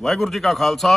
ਵਾਹਿਗੁਰੂ ਜੀ ਕਾ ਖਾਲਸਾ,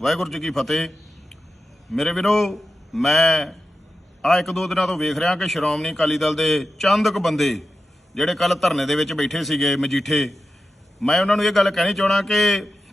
ਵਾਹਿਗੁਰੂ ਜੀ ਕੀ ਫਤਿਹ। ਮੇਰੇ ਵੀਰੋ, ਮੈਂ ਆ ਇੱਕ ਦੋ ਦਿਨਾਂ ਤੋਂ ਵੇਖ ਰਿਹਾ ਕਿ ਸ਼੍ਰੋਮਣੀ ਅਕਾਲੀ ਦਲ ਦੇ ਚੰਦਕ ਬੰਦੇ ਜਿਹੜੇ ਕੱਲ ਧਰਨੇ ਦੇ ਵਿੱਚ ਬੈਠੇ ਸੀਗੇ ਮਜੀਠੇ, ਮੈਂ ਉਹਨਾਂ ਨੂੰ ਇਹ ਗੱਲ ਕਹਿਣੀ ਚਾਹਣਾ ਕਿ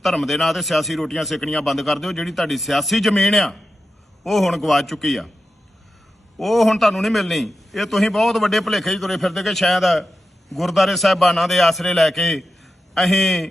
ਧਰਮ ਦੇ ਨਾਂ ਤੇ ਸਿਆਸੀ ਰੋਟੀਆਂ ਸੇਕਣੀਆਂ ਬੰਦ ਕਰ ਦਿਓ, ਜਿਹੜੀ ਤੁਹਾਡੀ ਸਿਆਸੀ ਜ਼ਮੀਨ ਆ, ਉਹ ਹੁਣ ਗਵਾਚ ਚੁੱਕੀ ਆ। ਉਹ ਹੁਣ ਤੁਹਾਨੂੰ ਨਹੀਂ ਮਿਲਣੀ। ਇਹ ਤੁਸੀਂ ਬਹੁਤ ਵੱਡੇ ਭੁਲੇਖੇ 'ਚ ਤੁਰੇ ਫਿਰਦੇ ਕਿ ਸ਼ਾਇਦ ਗੁਰਦਾਰੇ ਸਾਹਿਬਾਨਾਂ ਦੇ ਆਸਰੇ ਲੈ ਕੇ ਅਸੀਂ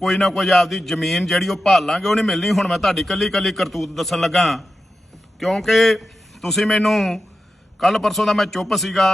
ਕੋਈ ਨਾ ਕੋਈ ਆਪਦੀ ਜ਼ਮੀਨ ਜਿਹੜੀ ਉਹ ਭਾਲ ਲਾਂਗੇ, ਉਹ ਨਹੀਂ ਮਿਲਣੀ। ਹੁਣ ਮੈਂ ਤੁਹਾਡੀ ਕੱਲੀ ਕੱਲੀ ਕਰਤੂਤ ਦੱਸਣ ਲੱਗਾ ਕਿਉਂਕਿ ਤੁਸੀਂ ਮੈਨੂੰ ਕੱਲ ਪਰਸੋਂ ਦਾ ਮੈਂ ਚੁੱਪ ਸੀਗਾ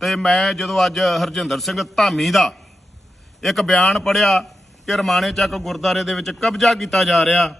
ਤੇ ਮੈਂ ਜਦੋਂ ਅੱਜ ਹਰਜਿੰਦਰ ਸਿੰਘ ਧਾਮੀ ਦਾ ਇੱਕ ਬਿਆਨ ਪੜਿਆ ਕਿ ਰਮਾਣੇ ਚੱਕ ਗੁਰਦਾਰੇ ਦੇ ਵਿੱਚ ਕਬਜ਼ਾ ਕੀਤਾ ਜਾ ਰਿਹਾ,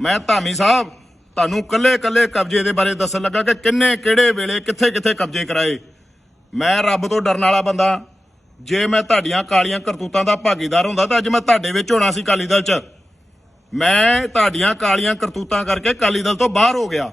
ਮੈਂ ਧਾਮੀ ਸਾਹਿਬ ਤੁਹਾਨੂੰ ਕੱਲੇ ਕੱਲੇ ਕਬਜ਼ੇ ਦੇ ਬਾਰੇ ਦੱਸਣ ਲੱਗਾ ਕਿ ਕਿੰਨੇ, ਕਿਹੜੇ ਵੇਲੇ ਕਿੱਥੇ ਕਿੱਥੇ ਕਬਜ਼ੇ ਕਰਾਏ। ਮੈਂ ਰੱਬ ਤੋਂ ਡਰਨ ਵਾਲਾ ਬੰਦਾ ਜੇ ਮੈਂ ਤੁਹਾਡੀਆਂ ਕਾਲੀਆਂ ਕਰਤੂਤਾਂ ਦਾ ਭਾਗੀਦਾਰ ਹੁੰਦਾ ਤਾਂ ਅੱਜ ਮੈਂ ਤੁਹਾਡੇ ਵਿੱਚ ਹੋਣਾ ਸੀ ਕਾਲੀ ਦਲ 'ਚ। ਮੈਂ ਤੁਹਾਡੀਆਂ ਕਾਲੀਆਂ ਕਰਤੂਤਾਂ ਕਰਕੇ ਕਾਲੀ ਦਲ ਤੋਂ ਬਾਹਰ ਹੋ ਗਿਆ।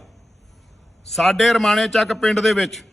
ਸਾਡੇ ਰਮਾਣੇ ਚੱਕ ਪਿੰਡ ਦੇ ਵਿੱਚ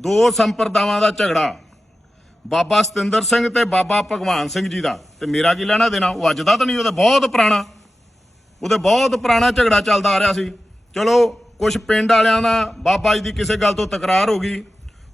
ਦੋ ਸੰਪਰਦਾਵਾਂ ਦਾ ਝਗੜਾ। ਬਾਬਾ ਸਤਿੰਦਰ ਸਿੰਘ ਤੇ ਬਾਬਾ ਭਗਵਾਨ ਸਿੰਘ ਜੀ ਦਾ। ਤੇ ਮੇਰਾ ਕੀ ਲੈਣਾ ਦੇਣਾ? ਉਹ ਅੱਜ ਦਾ ਤਾਂ ਨਹੀਂ ਉਹਦਾ ਬਹੁਤ ਪੁਰਾਣਾ। ਉਹਦੇ ਬਹੁਤ ਪੁਰਾਣਾ ਝਗੜਾ ਚੱਲਦਾ ਆ ਰਿਹਾ ਸੀ। ਚਲੋ ਕੁਝ ਪਿੰਡ ਵਾਲਿਆਂ ਦਾ ਬਾਬਾ ਜੀ ਦੀ ਕਿਸੇ ਗੱਲ ਤੋਂ ਤਕਰਾਰ ਹੋ ਗਈ।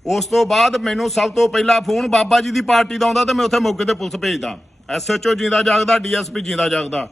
ਉਸ ਤੋਂ ਬਾਅਦ ਮੈਨੂੰ ਸਭ ਤੋਂ ਪਹਿਲਾਂ ਫੋਨ ਬਾਬਾ ਜੀ ਦੀ ਪਾਰਟੀ ਦਾ ਆਉਂਦਾ ਤੇ ਮੈਂ ਉੱਥੇ ਮੌਕੇ ਤੇ ਪੁਲਿਸ ਭੇਜਦਾ। ਐਸਐਚਓ ਜਿੰਦਾ ਜਾਗਦਾ ਡੀਐਸਪੀ ਜਿੰਦਾ ਜਾਗਦਾ।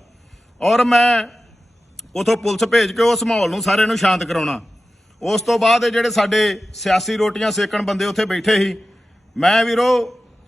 ਔਰ ਮੈਂ ਉਥੋਂ ਪੁਲਿਸ ਭੇਜ ਕੇ ਉਸ ਮਾਹੌਲ ਨੂੰ ਸਾਰਿਆਂ ਨੂੰ ਸ਼ਾਂਤ ਕਰਾਉਣਾ। ਉਸ ਤੋਂ ਬਾਅਦ ਇਹ ਜਿਹੜੇ ਸਾਡੇ ਸਿਆਸੀ ਰੋਟੀਆਂ ਸੇਕਣ ਬੰਦੇ ਉੱਥੇ ਬੈਠੇ ਸੀ, ਮੈਂ ਵੀਰੋ,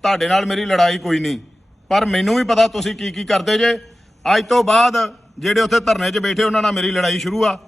ਤੁਹਾਡੇ ਨਾਲ ਮੇਰੀ ਲੜਾਈ ਕੋਈ ਨਹੀਂ। ਪਰ ਮੈਨੂੰ ਵੀ ਪਤਾ ਤੁਸੀਂ ਕੀ ਕੀ ਕਰਦੇ ਜੇ। ਅੱਜ ਤੋਂ ਬਾਅਦ ਜਿਹੜੇ ਉੱਥੇ ਧਰਨੇ 'ਚ ਬੈਠੇ, ਉਹਨਾਂ ਨਾਲ ਮੇਰੀ ਲੜਾਈ ਸ਼ੁਰੂ ਆ।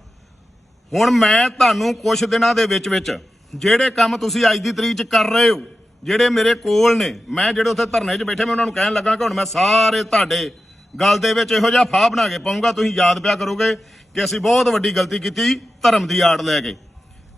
ਹੁਣ ਮੈਂ ਤੁਹਾਨੂੰ ਕੁਝ ਦਿਨਾਂ ਦੇ ਵਿੱਚ ਵਿੱਚ ਜਿਹੜੇ ਕੰਮ ਤੁਸੀਂ ਅੱਜ ਦੀ ਤਰੀਕ 'ਚ ਕਰ ਰਹੇ ਹੋ, ਜਿਹੜੇ ਮੇਰੇ ਕੋਲ ਨੇ, ਮੈਂ ਜਿਹੜੇ ਉੱਥੇ ਧਰਨੇ 'ਚ ਬੈਠੇ, ਮੈਂ ਉਹਨਾਂ ਨੂੰ ਕਹਿਣ ਲੱਗਾ ਕਿ ਹੁਣ ਮੈਂ ਸਾਰੇ ਤੁਹਾਡੇ ਗੱਲ ਦੇ ਵਿੱਚ ਇਹੋ ਜਿਹਾ ਫਾਹ ਬਣਾ ਕੇ ਪਾਉਂਗਾ, ਤੁਸੀਂ ਯਾਦ ਪਿਆ ਕਰੋਗੇ ਕਿ ਅਸੀਂ ਬਹੁਤ ਵੱਡੀ ਗਲਤੀ ਕੀਤੀ ਧਰਮ ਦੀ ਆੜ ਲੈ ਕੇ।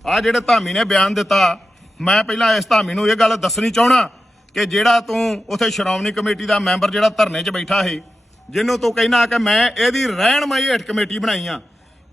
ਆ ਜਿਹੜੇ ਧਾਮੀ ਨੇ ਬਿਆਨ ਦਿੱਤਾ, ਮੈਂ ਪਹਿਲਾਂ ਇਸ ਧਾਮੀ ਨੂੰ ਇਹ ਗੱਲ ਦੱਸਣੀ ਚਾਹਣਾ ਕਿ ਜਿਹੜਾ ਤੂੰ ਉਥੇ ਸ਼੍ਰੋਮਣੀ ਕਮੇਟੀ ਦਾ ਮੈਂਬਰ ਜਿਹੜਾ ਧਰਨੇ 'ਚ ਬੈਠਾ ਹੈ ਜਿਹਨੂੰ ਤੂੰ ਕਹਿਣਾ ਕਿ ਮੈਂ ਇਹਦੀ ਰਹਿਣ ਮਾਈ ਹੇਠ ਕਮੇਟੀ ਬਣਾਈ ਆ,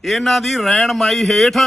ਇਹਨਾਂ ਦੀ ਰਹਿਣ ਮਾਈ ਹੇਠ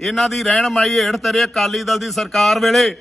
ਇਹਨਾਂ ਦੀ ਰਹਿਣਮਾਈ ਹੇਠ ਤੇਰੇ ਅਕਾਲੀ ਦਲ ਦੀ ਸਰਕਾਰ ਵੇਲੇ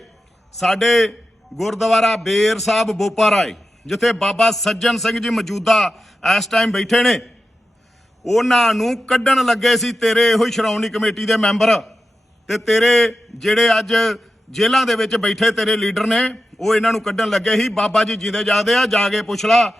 ਸਾਡੇ ਗੁਰਦੁਆਰਾ ਬੇਰ ਸਾਹਿਬ ਬੋਪਾ ਰਾਏ, ਜਿੱਥੇ ਬਾਬਾ ਸੱਜਣ ਸਿੰਘ ਜੀ ਮੌਜੂਦਾ ਇਸ ਟਾਈਮ ਬੈਠੇ ਨੇ, ਉਹਨਾਂ ਨੂੰ ਕੱਢਣ ਲੱਗੇ ਸੀ ਤੇਰੇ ਇਹੋ ਹੀ ਸ਼੍ਰੋਮਣੀ ਕਮੇਟੀ ਦੇ ਮੈਂਬਰ ਤੇ ਤੇਰੇ ਜਿਹੜੇ ਅੱਜ ਜੇਲ੍ਹਾਂ ਦੇ ਵਿੱਚ ਬੈਠੇ ਤੇਰੇ ਲੀਡਰ ਨੇ, ਉਹ ਇਹਨਾਂ ਨੂੰ ਕੱਢਣ ਲੱਗੇ ਸੀ। ਬਾਬਾ ਜੀ ਜਿਹਦੇ ਜਾਦੇ ਆ, ਜਾ ਕੇ ਪੁੱਛ ਲਾ।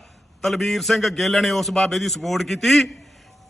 ਤਲਬੀਰ ਸਿੰਘ ਗਿੱਲ ਨੇ ਉਸ ਬਾਬੇ ਦੀ ਸਪੋਰਟ ਕੀਤੀ।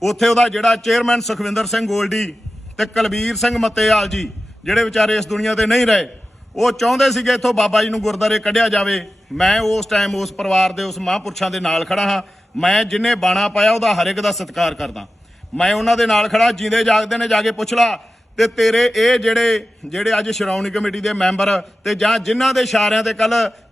ਉੱਥੇ ਉਹਦਾ ਜਿਹੜਾ ਚੇਅਰਮੈਨ ਸੁਖਵਿੰਦਰ ਸਿੰਘ ਗੋਲਡੀ ਤੇ ਕਲਬੀਰ ਸਿੰਘ ਮੱਤੇਵਾਲ ਜੀ, ਜਿਹੜੇ ਵਿਚਾਰੇ ਇਸ ਦੁਨੀਆ ਤੇ ਨਹੀਂ ਰਹੇ, ਉਹ ਚਾਹੁੰਦੇ ਸੀਗੇ ਇੱਥੋਂ ਬਾਬਾ ਜੀ ਨੂੰ ਗੁਰਦਾਰੇ ਕੱਢਿਆ ਜਾਵੇ। ਮੈਂ ਉਸ ਟਾਈਮ ਉਸ ਪਰਿਵਾਰ ਦੇ, ਉਸ ਮਹਾਂਪੁਰਸ਼ਾਂ ਦੇ ਨਾਲ ਖੜਾ ਹਾਂ। ਮੈਂ ਜਿੰਨੇ ਬਾਣਾ ਪਾਇਆ, ਉਹਦਾ ਹਰ ਇੱਕ ਦਾ ਸਤਿਕਾਰ ਕਰਦਾ। ਮੈਂ ਉਹਨਾਂ ਦੇ ਨਾਲ ਖੜਾ ਜਿੰਦੇ ਜਾਗਦੇ ਨੇ, ਜਾ ਕੇ ਪੁੱਛ ਲਾ। ਤੇ ਤੇਰੇ ਇਹ ਜਿਹੜੇ ਜਿਹੜੇ ਅੱਜ ਸ਼੍ਰੋਮਣੀ ਕਮੇਟੀ ਦੇ ਮੈਂਬਰ ਤੇ ਜਾਂ ਜਿਨ੍ਹਾਂ ਦੇ ਇਸ਼ਾਰਿਆਂ ਤੇ ਕੱਲ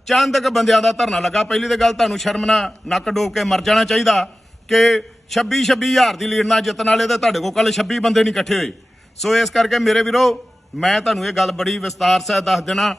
ਚੰਦਕ ਬੰਦਿਆਂ ਦਾ ਧਰਨਾ ਲੱਗਾ, ਪਹਿਲੀ ਤੇ ਗੱਲ ਤੁਹਾਨੂੰ ਸ਼ਰਮ ਨਾ ਨੱਕ ਡੋਬ ਕੇ ਮਰ ਜਾਣਾ ਚਾਹੀਦਾ ਕਿ 26 26000 ਦੀ ਲੀਡ ਨਾਲ ਜਿੱਤਣ ਵਾਲੇ ਤੇ ਤੁਹਾਡੇ ਕੋਲ ਕੱਲ 26 ਬੰਦੇ ਨਹੀਂ ਇਕੱਠੇ ਹੋਏ। ਸੋ ਇਸ ਕਰਕੇ ਮੇਰੇ ਵੀਰੋ, ਮੈਂ ਤੁਹਾਨੂੰ ਇਹ ਗੱਲ ਬੜੀ ਵਿਸਤਾਰ ਸਹਿ ਦੱਸ ਦੇਣਾ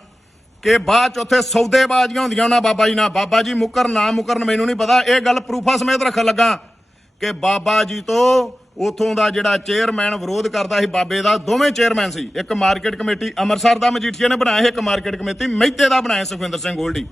ਕਿ ਬਾਅਦ ਚ ਉੱਥੇ ਸੌਦੇਬਾਜ਼ੀਆਂ ਹੁੰਦੀਆਂ ਉਹਨਾਂ ਬਾਬਾ ਜੀ ਨਾਲ। ਬਾਬਾ ਜੀ ਮੁਕਰ ਨਾ ਮੁਕਰਨ ਮੈਨੂੰ ਨਹੀਂ ਪਤਾ। ਇਹ ਗੱਲ ਪ੍ਰੂਫਾ ਸਮੇਤ ਰੱਖਣ ਲੱਗਾ ਕਿ ਬਾਬਾ ਜੀ ਤੋਂ ਉਥੋਂ ਦਾ ਜਿਹੜਾ ਚੇਅਰਮੈਨ ਵਿਰੋਧ ਕਰਦਾ ਸੀ ਬਾਬੇ ਦਾ, ਦੋਵੇਂ ਚੇਅਰਮੈਨ ਸੀ। ਇੱਕ ਮਾਰਕੀਟ ਕਮੇਟੀ, ਅੰਮ੍ਰਿਤਸਰ ਦਾ ਮਜੀਠੀਆ ਨੇ ਬਣਾਇਆ ਸੀ, ਇੱਕ ਮਾਰਕੀਟ ਕਮੇਟੀ, ਮਹਿਤੇ ਦਾ ਬਣਾਇਆ ਸੁਖਵਿੰਦਰ ਸਿੰਘ ਗੋਲਡੀ।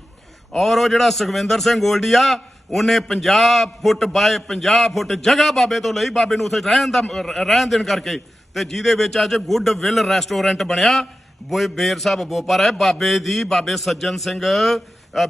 ਔਰ ਉਹ ਜਿਹੜਾ ਸੁਖਵਿੰਦਰ ਸਿੰਘ ਗੋਲਡੀ ਆ, ਉਹਨੇ 50 ਫੁੱਟ ਬਾਏ 50 ਫੁੱਟ ਜਗ੍ਹਾ ਬਾਬੇ ਤੋਂ ਲਈ। ਬਾਬੇ ਨੂੰ ਉੱਥੇ ਰਹਿਣ ਦਾ, ਰਹਿਣ ਦੇਣ ਕਰਕੇ ਤੇ ਜਿਹਦੇ ਵਿੱਚ ਅੱਜ ਗੁੱਡ ਵਿਲ ਰੈਸਟੋਰੈਂਟ ਬਣਿਆ। ਬੋਏ ਬੇਰ ਸਾਹਿਬ ਬੋਪਰ ਹੈ, ਬਾਬੇ ਦੀ, ਬਾਬੇ ਸੱਜਣ ਸਿੰਘ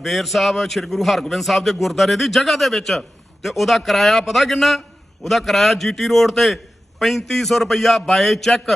ਬੇਰ ਸਾਹਿਬ, ਸ੍ਰੀ ਗੁਰੂ ਹਰਗੋਬਿੰਦ ਸਾਹਿਬ ਦੇ ਗੁਰਦਾਰੇ ਦੀ ਜਗ੍ਹਾ ਦੇ ਵਿੱਚ। ਤੇ ਉਹਦਾ ਕਿਰਾਇਆ ਪਤਾ ਕਿੰਨਾ? ਉਹਦਾ ਕਿਰਾਇਆ ਜੀਟੀ ਰੋਡ ਤੇ 3500 ਰੁਪਇਆ ਬਾਏ ਚੈੱਕ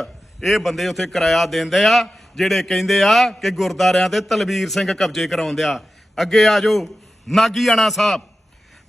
ਇਹ ਬੰਦੇ ਉੱਥੇ ਕਿਰਾਇਆ ਦਿੰਦੇ ਆ, ਜਿਹੜੇ ਕਹਿੰਦੇ ਆ ਕਿ ਗੁਰਦਾਰਿਆਂ ਤੇ ਤਲਵੀਰ ਸਿੰਘ ਕਬਜ਼ੇ ਕਰਾਉਂਦੇ ਆ। ਅੱਗੇ ਆ ਜਾਓ, ਨਾਗੀਆਣਾ ਸਾਹਿਬ।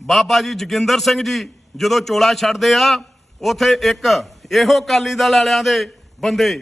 ਬਾਬਾ ਜੀ ਜੋਗਿੰਦਰ ਸਿੰਘ ਜੀ ਜਦੋਂ ਚੋਲਾ ਛੱਡਦੇ ਆ, ਉਥੇ ਇੱਕ ਇਹੋ ਕਾਲੀ ਦਲ ਵਾਲਿਆਂ ਦੇ ਬੰਦੇ।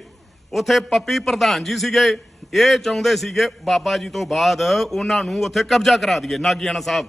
ਉਥੇ ਪੱਪੀ ਪ੍ਰਧਾਨ ਜੀ ਸੀਗੇ, ਇਹ ਚਾਹੁੰਦੇ ਸੀਗੇ ਬਾਬਾ ਜੀ ਤੋਂ ਬਾਅਦ ਉਹਨਾਂ ਨੂੰ ਉਥੇ ਕਬਜ਼ਾ ਕਰਾ ਦਈਏ, ਨਾਗੀਆਣਾ ਸਾਹਿਬ।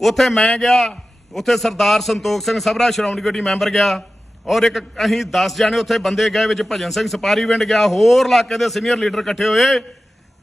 ਉਥੇ ਮੈਂ ਗਿਆ, ਉਥੇ ਸਰਦਾਰ ਸੰਤੋਖ ਸਿੰਘ ਸਭਰਾ ਸ਼੍ਰੋਮਣੀ ਕਮੇਟੀ ਮੈਂਬਰ ਗਿਆ ਔਰ ਇੱਕ ਅਸੀਂ 10 ਜਾਣੇ ਉੱਥੇ ਬੰਦੇ ਗਏ ਵਿੱਚ, ਭਜਨ ਸਿੰਘ ਸਪਾਰੀ ਵਿੰਡ ਗਿਆ, ਹੋਰ ਇਲਾਕੇ ਦੇ ਸੀਨੀਅਰ ਲੀਡਰ ਇਕੱਠੇ ਹੋਏ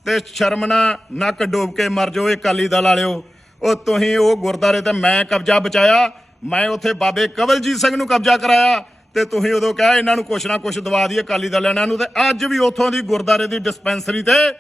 ਤੇ ਸ਼ਰਮਨਾ ਨੱਕ ਡੋਬ ਕੇ ਮਰ ਜਾਓ, ਇਹ ਕਾਲੀ ਦਲ ਵਾਲਿਓ। ਉਹ ਤੁਸੀਂ ਉਹ ਗੁਰਦਾਰੇ ਤੇ ਮੈਂ ਕਬਜ਼ਾ ਬਚਾਇਆ, ਮੈਂ ਉੱਥੇ ਬਾਬੇ ਕਵਲਜੀਤ ਸਿੰਘ ਨੂੰ ਕਬਜ਼ਾ ਕਰਾਇਆ ਤੇ ਤੁਸੀਂ ਉਦੋਂ ਕਿਹਾ ਇਹਨਾਂ ਨੂੰ ਕੁਛ ਨਾ ਕੁਛ ਦਵਾ ਦਈਏ, ਅਕਾਲੀ ਦਲ ਵਾਲਿਆਂ ਨੂੰ ਤੇ ਅੱਜ ਵੀ ਉਥੋਂ ਦੀ ਗੁਰਦਾਰੇ ਦੀ ਡਿਸਪੈਂਸਰੀ ਤੇ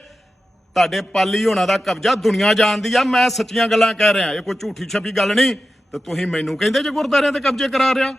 ਤੁਹਾਡੇ ਪਾਲੀ ਹੋਣਾ ਦਾ ਕਬਜ਼ਾ ਦੁਨੀਆ ਜਾਣਦੀ ਆ। ਮੈਂ ਸੱਚੀਆਂ ਗੱਲਾਂ ਕਹਿ ਰਿਹਾ, ਇਹ ਕੋਈ ਝੂਠੀ ਛਪੀ ਗੱਲ ਨਹੀਂ। ਤੇ ਤੁਸੀਂ ਮੈਨੂੰ ਕਹਿੰਦੇ ਜੇ ਗੁਰਦਾਰਿਆਂ ਤੇ ਕਬਜ਼ੇ ਕਰਾ ਰਿਆ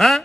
ਹੈ?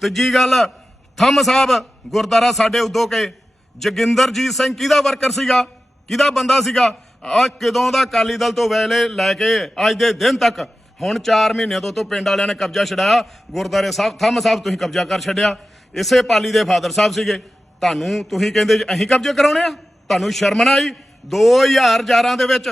ਤੀਜੀ ਗੱਲ, ਥੰਮ ਸਾਹਿਬ, ਗੁਰਦਾਰਾ ਸਾਡੇ ਉਦੋਂ ਕੇ, ਜੋਗਿੰਦਰਜੀਤ ਸਿੰਘ ਕਿਹਦਾ ਵਰਕਰ ਸੀਗਾ? ਕਿਹਦਾ ਬੰਦਾ ਸੀਗਾ? ਆ ਕਦੋਂ ਦਾ ਅਕਾਲੀ ਦਲ ਤੋਂ ਵੇਲੇ ਲੈ ਕੇ ਅੱਜ ਦੇ ਦਿਨ ਤੱਕ ਹੁਣ 4 ਮਹੀਨਿਆਂ ਤੋਂ ਤੋਂ ਪਿੰਡ ਵਾਲਿਆਂ ਨੇ ਕਬਜ਼ਾ ਛਡਾਇਆ ਗੁਰਦਾਰੇ ਸਾਹਿਬ, ਥੰਮ ਸਾਹਿਬ ਤੁਸੀਂ ਕਬਜ਼ਾ ਕਰ ਛੱਡਿਆ। ਇਸੇ ਪਾਲੀ ਦੇ ਫਾਦਰ ਸਾਹਿਬ ਸੀਗੇ। ਤੁਹਾਨੂੰ ਤੁਸੀਂ ਕਹਿੰਦੇ ਅਸੀਂ ਕਬਜ਼ੇ ਕਰਾਉਣੇ ਆ? ਤੁਹਾਨੂੰ ਸ਼ਰਮ ਨਾ ਆਈ? 2011 ਦੇ ਵਿੱਚ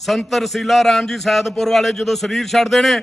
ਸੰਤ ਰਸੀਲਾ ਰਾਮ ਜੀ ਸੈਦਪੁਰ ਵਾਲੇ ਜਦੋਂ ਸਰੀਰ ਛੱਡਦੇ ਨੇ,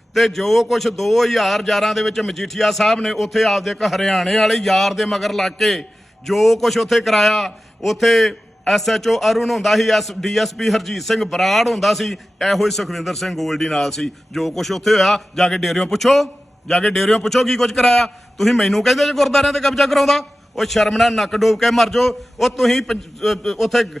ਤੇ ਜੋ ਕੁਝ 2011 ਦੇ ਵਿੱਚ ਮਜੀਠੀਆ ਸਾਹਿਬ ਨੇ ਉੱਥੇ ਆਪਦੇ ਇੱਕ ਹਰਿਆਣੇ ਵਾਲੇ ਯਾਰ ਦੇ ਮਗਰ ਲੱਗ ਕੇ ਜੋ ਕੁਝ ਉੱਥੇ ਕਰਾਇਆ, ਉੱਥੇ ਐਸਐਚਓ ਅਰੁਣ ਹੁੰਦਾ ਸੀ ਐਸ ਡੀਐਸਪੀ ਹਰਜੀਤ ਸਿੰਘ ਬਰਾੜ ਹੁੰਦਾ ਸੀ, ਇਹੋ ਹੀ ਸੁਖਵਿੰਦਰ ਸਿੰਘ ਗੋਲਡੀ ਨਾਲ ਸੀ। ਜੋ ਕੁਝ ਉੱਥੇ ਹੋਇਆ, ਜਾ ਕੇ ਡੇਰਿਓਂ ਪੁੱਛੋ, ਜਾ ਕੇ ਡੇਰਿਓਂ ਪੁੱਛੋ ਕੀ ਕੁਝ ਕਰਾਇਆ। ਤੁਸੀਂ ਮੈਨੂੰ ਕਹਿੰਦੇ ਜੇ ਗੁਰਦਾਰਿਆਂ ਤੇ ਕਬਜ਼ਾ ਕਰਾਉਂਦਾ, ਉਹ ਸ਼ਰਮ ਨਾਲ ਨੱਕ ਡੋਬ ਕੇ ਮਰ ਜਾਓ। ਉਹ ਤੁਸੀਂ ਪੰਜ- ਉੱਥੇ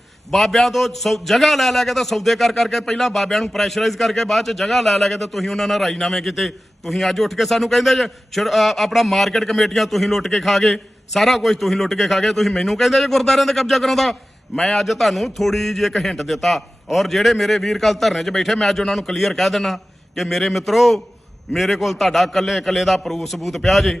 ਬਾਬਿਆਂ ਤੋਂ ਸੌ- ਜਗ੍ਹਾ ਲੈ ਲੈ ਕੇ ਤਾਂ ਸੌਦੇ ਕਰ ਕਰਕੇ ਪਹਿਲਾਂ ਬਾਬਿਆਂ ਨੂੰ ਪ੍ਰੈਸ਼ਰਾਈਜ਼ ਕਰਕੇ ਬਾਅਦ ਚ ਜਗ੍ਹਾ ਲੈ ਲੈ ਕੇ ਤਾਂ ਤੁਸੀਂ ਉਹਨਾਂ ਨਾਲ ਰਾਜੀਨਾਮੇ ਕੀਤੇ। ਤੁਸੀਂ ਅੱਜ ਉੱਠ ਕੇ ਸਾਨੂੰ ਕਹਿੰਦੇ ਜੇ, ਸ਼ੁਰ- ਆਪਣਾ ਮਾਰਕੀਟ ਕਮੇਟੀਆਂ ਤੁਸੀਂ ਲੁੱਟ ਕੇ ਖਾ ਗਏ, ਸਾਰਾ ਕੁਝ ਤੁਸੀਂ ਲੁੱਟ ਕੇ ਖਾ ਗਏ। ਤੁਸੀਂ ਮੈਨੂੰ ਕਹਿੰਦੇ ਜੇ ਗੁਰਦਾਰਿਆਂ ਤੇ ਕਬਜ਼ਾ ਕਰਾਉਂਦਾ ਮੈਂ ਅੱਜ ਤੁਹਾਨੂੰ ਥੋੜੀ ਜਿਹੀ ਇੱਕ ਹਿੰਟ ਦਿੱਤਾ ਔਰ ਜਿਹੜੇ ਮੇਰੇ ਵੀਰ ਕੱਲ ਧਰਨੇ 'ਚ ਬੈਠੇ, ਮੈਂ ਅੱਜ ਉਹਨਾਂ ਨੂੰ ਕਲੀਅਰ ਕਹਿ ਦੇਣਾ ਕਿ ਮੇਰੇ ਮਿੱਤਰੋ, ਮੇਰੇ ਕੋਲ ਤੁਹਾਡਾ ਕੱਲੇ ਇਕੱਲੇ ਦਾ ਪ੍ਰੂਫ ਸਬੂਤ ਪਿਆ ਜੇ।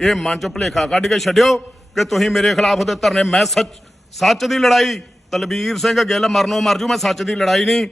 ਇਹ ਮਨ ਚੋਂ ਭੁਲੇਖਾ ਕੱਢ ਕੇ ਛੱਡਿਓ ਕਿ ਤੁਸੀਂ ਮੇਰੇ ਖਿਲਾਫ ਉਹਦੇ ਧਰਨੇ, ਮੈਂ ਸੱਚ ਸੱਚ ਦੀ ਲੜਾਈ ਤਲਬੀਰ ਸਿੰਘ ਗਿੱਲ ਮਰਨੋਂ ਮਰ ਜੂ, ਮੈਂ ਸੱਚ ਦੀ ਲੜਾਈ ਨਹੀਂ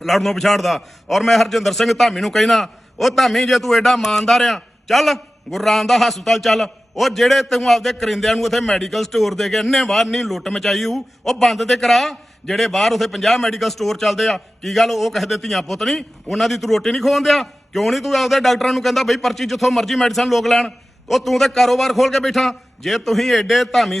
ਲੜਨੋਂ ਪਛਾੜਦਾ ਔਰ ਮੈਂ ਹਰਜਿੰਦਰ ਸਿੰਘ ਧਾਮੀ ਨੂੰ ਕਹਿਣਾ ਉਹ ਧਾਮੀ, ਜੇ ਤੂੰ ਐਡਾ ਇਮਾਨਦਾਰ ਆ, ਚੱਲ ਗੁਰਰਾਮ ਦਾ ਹਸਪਤਾਲ ਚੱਲ। ਉਹ ਜਿਹੜੇ ਤੂੰ ਆਪਦੇ ਕਰਿੰਦਿਆਂ ਨੂੰ ਉੱਥੇ ਮੈਡੀਕਲ ਸਟੋਰ ਦੇ ਕੇ ਇੰਨੇ ਬਾਹਰ ਨਹੀਂ ਲੁੱਟ ਮਚਾਈ ਹੂ, ਉਹ ਬੰਦ ਤੇ ਕਰਾ। ਜਿਹੜੇ ਬਾਹਰ ਉੱਥੇ 50 ਮੈਡੀਕਲ ਸਟੋਰ ਚੱਲਦੇ ਆ, ਕੀ ਗੱਲ ਉਹ ਕਹਦੇ ਧੀਆਂ ਪੁੱਤ ਨਹੀਂ ਉਹਨਾਂ ਦੀ ਤੂੰ ਰੋਟੀ ਨਹੀਂ ਖਵਾਉਂਦਿਆ? ਕਿਉਂ ਨਹੀਂ ਤੂੰ ਆਪਦੇ ਡਾਕਟਰਾਂ ਨੂੰ ਕਹਿੰਦਾ ਬਈ ਪਰਚੀ ਜਿੱਥੋਂ ਮਰਜ਼ੀ ਮੈਡੀਸਨ ਲੋਕ ਲੈਣ? ਉਹ ਤੂੰ ਤਾਂ ਕਾਰੋਬਾਰ ਖੋਲ ਕੇ ਬੈਠਾ। ਜੇ ਤੁਸੀਂ ਐਡੇ ਧਾਮੀ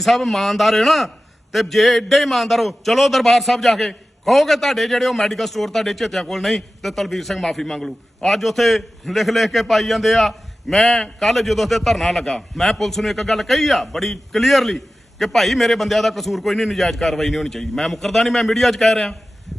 ਸਾਹਿਬ ਇਮਾਨਦਾਰ ਹੋ ਨਾ, ਤੇ ਜੇ ਐਡੇ ਇਮਾਨਦਾਰ ਹੋ, ਚਲੋ ਦਰਬਾਰ ਸਾਹਿਬ ਜਾ ਕੇ ਕਹੋਗੇ ਤੁਹਾਡੇ ਜਿਹੜੇ ਉਹ ਮੈਡੀਕਲ ਸਟੋਰ ਤੁਹਾਡੇ ਚੇਤਿਆਂ ਕੋਲ ਨਹੀਂ, ਤੇ ਤਲਬੀਰ ਸਿੰਘ ਮਾਫੀ ਮੰਗ ਲੂ ਅੱਜ ਉੱਥੇ ਲਿਖ ਲਿਖ ਕੇ ਪਾਈ ਜਾਂਦੇ ਆ ਮੈਂ ਕੱਲ ਜਦੋਂ ਉੱਥੇ ਧਰਨਾ ਲੱਗਾ, ਮੈਂ ਪੁਲਿਸ ਨੂੰ ਇੱਕ ਗੱਲ ਕਹੀ ਆ, ਬੜੀ ਕਲੀਅਰਲੀ ਕਿ ਭਾਈ ਮੇਰੇ ਬੰਦਿਆਂ ਦਾ ਕਸੂਰ ਕੋਈ ਨਹੀਂ, ਨਜਾਇਜ਼ ਕਾਰਵਾਈ ਨਹੀਂ ਹੋਣੀ ਚਾਹੀਦੀ। ਮੈਂ ਮੁਕਰਦਾ ਨਹੀਂ, ਮੈਂ ਮੀਡੀਆ 'ਚ ਕਹਿ ਰਿਹਾ।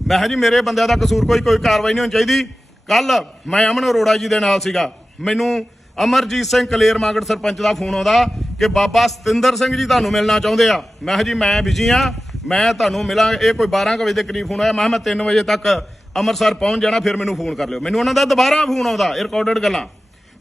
ਮੈਂ ਕਿਹਾ ਜੀ, ਮੇਰੇ ਬੰਦਿਆਂ ਦਾ ਕਸੂਰ ਕੋਈ ਕੋਈ ਕਾਰਵਾਈ ਨਹੀਂ ਹੋਣੀ ਚਾਹੀਦੀ। ਕੱਲ ਮੈਂ ਅਮਨ ਅਰੋੜਾ ਜੀ ਦੇ ਨਾਲ ਸੀਗਾ। ਮੈਨੂੰ ਅਮਰਜੀਤ ਸਿੰਘ ਕਲੇਰ ਮਾਗੜ ਸਰਪੰਚ ਦਾ ਫੋਨ ਆਉਂਦਾ ਕਿ ਬਾਬਾ ਸਤਿੰਦਰ ਸਿੰਘ ਜੀ ਤੁਹਾਨੂੰ ਮਿਲਣਾ ਚਾਹੁੰਦੇ ਆ। ਮੈਂ ਕਿਹਾ ਜੀ, ਮੈਂ ਬਿਜ਼ੀ ਆ। ਮੈਂ ਤੁਹਾਨੂੰ ਮਿਲਾਂ ਇਹ ਕੋਈ 12 ਕੁ ਵਜੇ ਦੇ ਕਰੀਬ ਫੋਨ ਆਇਆ। ਮੈਂ ਕਿਹਾ ਮੈਂ 3 ਵਜੇ ਤੱਕ ਅੰਮ੍ਰਿਤਸਰ ਪਹੁੰਚ ਜਾਣਾ, ਫਿਰ ਮੈਨੂੰ ਫੋਨ ਕਰ ਲਿਓ। ਮੈਨੂੰ ਉਹਨਾਂ ਦਾ ਦੁਬਾਰਾ ਫੋਨ ਆਉਂਦਾ, ਇਹ ਰਿਕਾਰਡਡ ਗੱਲਾਂ।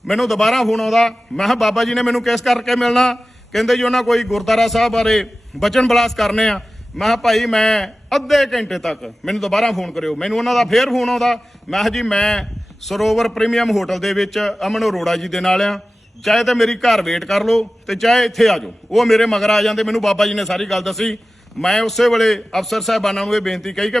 ਮੈਨੂੰ ਦੁਬਾਰਾ ਫੋਨ ਆਉਂਦਾ। ਮੈਂ ਕਿਹਾ, ਬਾਬਾ ਜੀ ਨੇ ਮੈਨੂੰ ਕਿਸ ਕਰਕੇ ਮਿਲਣਾ? ਕਹਿੰਦੇ ਜੀ, ਉਹਨਾਂ ਕੋਈ ਗੁਰਦਾਰਾ ਸਾਹਿਬ ਬਾਰੇ ਬਚਨ ਬਲਾਸ ਕਰਨੇ ਆ। ਮੈਂ ਕਿਹਾ, ਭਾਈ, ਮੈਂ ਅੱਧੇ ਘੰਟੇ ਤੱਕ ਮੈਨੂੰ ਦੁਬਾਰਾ ਫੋਨ ਕਰਿਓ। ਮੈਨੂੰ ਉਹਨਾਂ ਦਾ ਫੇਰ ਫੋਨ ਆਉਂਦਾ। ਮੈਂ ਕਿਹਾ ਜੀ, ਮੈਂ ਸਰੋਵਰ ਪ੍ਰੀਮੀਅਮ ਹੋਟਲ ਦੇ ਵਿੱਚ ਅਮਨ ਅਰੋੜਾ ਜੀ ਦੇ ਨਾਲ ਆ। ਚਾਹੇ ਤਾਂ ਮੇਰੀ ਘਰ ਵੇਟ ਕਰ ਲਓ ਤੇ ਚਾਹੇ ਇੱਥੇ ਆ ਜਾਓ। ਉਹ ਮੇਰੇ ਮਗਰ ਆ ਜਾਂਦੇ। ਮੈਨੂੰ ਬਾਬਾ ਜੀ ਨੇ ਸਾਰੀ ਗੱਲ ਦੱਸੀ। ਮੈਂ ਉਸੇ ਵੇਲੇ ਅਫਸਰ ਸਾਹਿਬਾਨਾਂ ਨੂੰ ਇਹ ਬੇਨਤੀ ਕਹੀ ਕਿ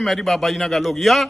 ਮੇਰੀ ਬਾਬਾ ਜੀ ਨਾਲ ਗੱਲ ਹੋ ਗਈ ਆ।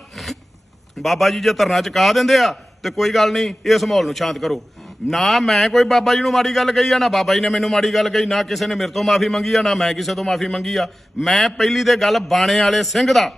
ਬਾਬਾ ਜੀ ਜੇ ਧਰਨਾ ਚੁਕਾ ਦਿੰਦੇ ਆ ਤੇ ਕੋਈ ਗੱਲ ਨਹੀਂ, ਇਸ ਮਾਹੌਲ ਨੂੰ ਸ਼ਾਂਤ ਕਰੋ। ਨਾ ਮੈਂ ਕੋਈ ਬਾਬਾ ਜੀ ਨੂੰ ਮਾੜੀ ਗੱਲ ਕਹੀ ਆ, ਨਾ ਬਾਬਾ ਜੀ ਨੇ ਮੈਨੂੰ ਮਾੜੀ ਗੱਲ ਕਹੀ, ਨਾ ਕਿਸੇ ਨੇ ਮੇਰੇ ਤੋਂ ਮਾਫੀ ਮੰਗੀ ਆ, ਨਾ ਮੈਂ ਕਿਸੇ ਤੋਂ ਮਾਫੀ ਮੰਗੀ ਆ। ਮੈਂ ਪਹਿਲੀ ਤੇ ਗੱਲ ਬਾਣੇ ਵਾਲੇ ਸਿੰਘ ਦਾ,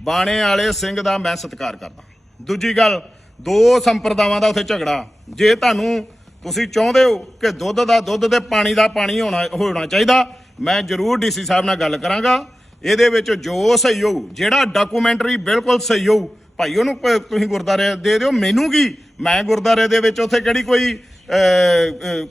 ਬਾਣੇ ਵਾਲੇ ਸਿੰਘ ਦਾ ਮੈਂ ਸਤਿਕਾਰ ਕਰਦਾ। ਦੂਜੀ ਗੱਲ, ਦੋ ਸੰਪਰਦਾਵਾਂ ਦਾ ਉੱਥੇ ਝਗੜਾ। ਜੇ ਤੁਹਾਨੂੰ ਤੁਸੀਂ ਚਾਹੁੰਦੇ ਹੋ ਕਿ ਦੁੱਧ ਦਾ ਦੁੱਧ ਤੇ ਪਾਣੀ ਦਾ ਪਾਣੀ ਹੋਣਾ ਹੋਣਾ ਚਾਹੀਦਾ, ਮੈਂ ਜ਼ਰੂਰ ਡੀਸੀ ਸਾਹਿਬ ਨਾਲ ਗੱਲ ਕਰਾਂਗਾ। ਇਹਦੇ ਵਿੱਚ ਜੋ ਸਹੀ ਹੋਊ, ਜਿਹੜਾ ਡਾਕੂਮੈਂਟਰੀ ਬਿਲਕੁਲ ਸਹੀ ਹੋਊ ਭਾਈ ਉਹਨੂੰ ਪ- ਤੁਸੀਂ ਗੁਰਦਾਰੇ ਦੇ ਦਿਓ, ਮੈਨੂੰ ਕੀ? ਮੈਂ ਗੁਰਦਾਰੇ ਦੇ ਵਿੱਚ ਉੱਥੇ ਕਿਹੜੀ ਕੋਈ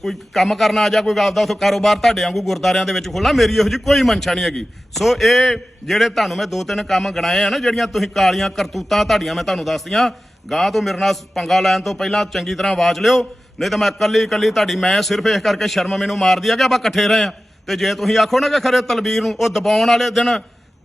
ਕੋਈ ਕੰਮ ਕਰਨਾ ਜਾਂ ਕੋਈ ਆਪਦਾ ਉੱਥੇ ਕਾਰੋਬਾਰ ਤੁਹਾਡੇ ਵਾਂਗੂ ਗੁਰਦਾਰਿਆਂ ਦੇ ਵਿੱਚ ਖੋਲਾਂ ਮੇਰੀ ਇਹੋ ਜਿਹੀ ਕੋਈ ਮਨਸ਼ਾ ਨਹੀਂ ਹੈਗੀ। ਸੋ ਇਹ ਜਿਹੜੇ ਤੁਹਾਨੂੰ ਮੈਂ ਦੋ ਤਿੰਨ ਕੰਮ ਗਣਾਏ ਆ ਨਾ, ਜਿਹੜੀਆਂ ਤੁਸੀਂ ਕਾਲੀਆਂ ਕਰਤੂਤਾਂ ਤੁਹਾਡੀਆਂ ਮੈਂ ਤੁਹਾਨੂੰ ਦੱਸਦੀਆਂ ਗਾਂ ਤੋਂ ਮੇਰੇ ਨਾਲ ਪੰਗਾ ਲੈਣ ਤੋਂ ਪਹਿਲਾਂ ਚੰਗੀ ਤਰ੍ਹਾਂ ਆਵਾਜ਼ ਲਿਓ, ਨਹੀਂ ਤਾਂ ਮੈਂ ਇਕੱਲੀ ਇਕੱਲੀ ਤੁਹਾਡੀ ਮੈਂ ਸਿਰਫ ਇਸ ਕਰਕੇ ਸ਼ਰਮ ਮੈਨੂੰ ਮਾਰਦੀ ਆ ਕਿ ਆਪਾਂ ਇਕੱਠੇ ਰਹੇ ਆ। ਤੇ ਜੇ ਤੁਸੀਂ ਆਖੋ ਨਾ ਕਿ ਖਰੇ ਤਲਬੀਰ ਨੂੰ ਉਹ ਦਬਾਉਣ ਵਾਲੇ ਦਿਨ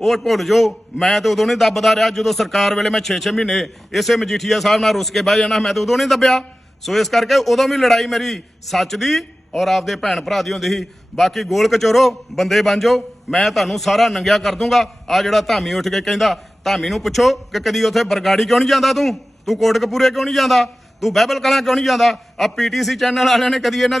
ਉਹ ਭੁੱਲ ਜਾਓ। ਮੈਂ ਤਾਂ ਉਦੋਂ ਨਹੀਂ ਦੱਬਦਾ ਰਿਹਾ, ਜਦੋਂ ਸਰਕਾਰ ਵੇਲੇ ਮੈਂ 6-6 ਮਹੀਨੇ ਇਸੇ ਮਜੀਠੀਆ ਸਾਹਿਬ ਨਾਲ ਰੁੱਸ ਕੇ ਬਹਿ ਜਾਣਾ, ਮੈਂ ਤਾਂ ਉਦੋਂ ਨਹੀਂ ਦੱਬਿਆ। ਸੋ ਇਸ ਕਰਕੇ ਉਦੋਂ ਵੀ ਲੜਾਈ ਮੇਰੀ ਸੱਚ ਦੀ ਔਰ ਆਪਦੇ ਭੈਣ ਭਰਾ ਦੀ ਹੁੰਦੀ ਸੀ। ਬਾਕੀ ਗੋਲ ਕਚੋਰੋ, ਬੰਦੇ ਬਣ ਜਾਓ। ਮੈਂ ਤੁਹਾਨੂੰ ਸਾਰਾ ਨੰਗਿਆ ਕਰ ਦੂੰਗਾ। ਆ ਜਿਹੜਾ ਧਾਮੀ ਉੱਠ ਕੇ ਕਹਿੰਦਾ, ਧਾਮੀ ਨੂੰ ਪੁੱਛੋ ਕਿ ਕਦੀ ਉੱਥੇ ਬਰਗਾੜੀ ਕਿਉਂ ਨਹੀਂ ਜਾਂਦਾ ਤੂੰ? ਤੂੰ ਕੋਟਕਪੂਰੇ ਕਿਉਂ ਨਹੀਂ ਜਾਂਦਾ? ਤੂੰ ਬਹਿਬਲ ਕਲਾਂ ਕਿਉਂ ਨਹੀਂ ਜਾਂਦਾ? ਆ ਪੀਟੀਸੀ ਚੈਨਲ ਵਾਲਿਆਂ ਨੇ ਕਦੀ ਇਹਨਾਂ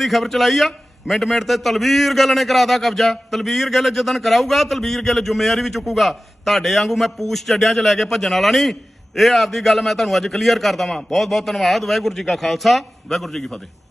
ਦੀ ਖਬਰ ਚਲਾਈ ਆ? ਮਿੰਟ ਮਿੰਟ ਤੇ ਤਲਵੀਰ ਗਿੱਲ ਨੇ ਕਰਾਤਾ ਕਬਜ਼ਾ। ਤਲਵੀਰ ਗਿੱਲ ਜਦੋਂ ਕਰਾਊਗਾ, ਤਲਵੀਰ ਗਿੱਲ ਜ਼ਿੰਮੇਵਾਰੀ ਵੀ ਚੁੱਕੂਗਾ। ਤੁਹਾਡੇ ਵਾਂਗੂ ਮੈਂ ਪੂਛ ਚੱਡਿਆਂ 'ਚ ਲੈ ਕੇ ਭੱਜਣ ਵਾਲਾ ਨਹੀਂ। ਇਹ ਆਪਦੀ ਗੱਲ ਮੈਂ ਤੁਹਾਨੂੰ ਅੱਜ ਕਲੀਅਰ ਕਰ ਦਵਾਂ। ਬਹੁਤ ਬਹੁਤ ਧੰਨਵਾਦ। ਵਾਹਿਗੁਰੂ ਜੀ ਕਾ ਖਾਲਸਾ। ਵਾਹਿਗੁਰੂ ਜੀ ਕੀ ਫਤਿਹ।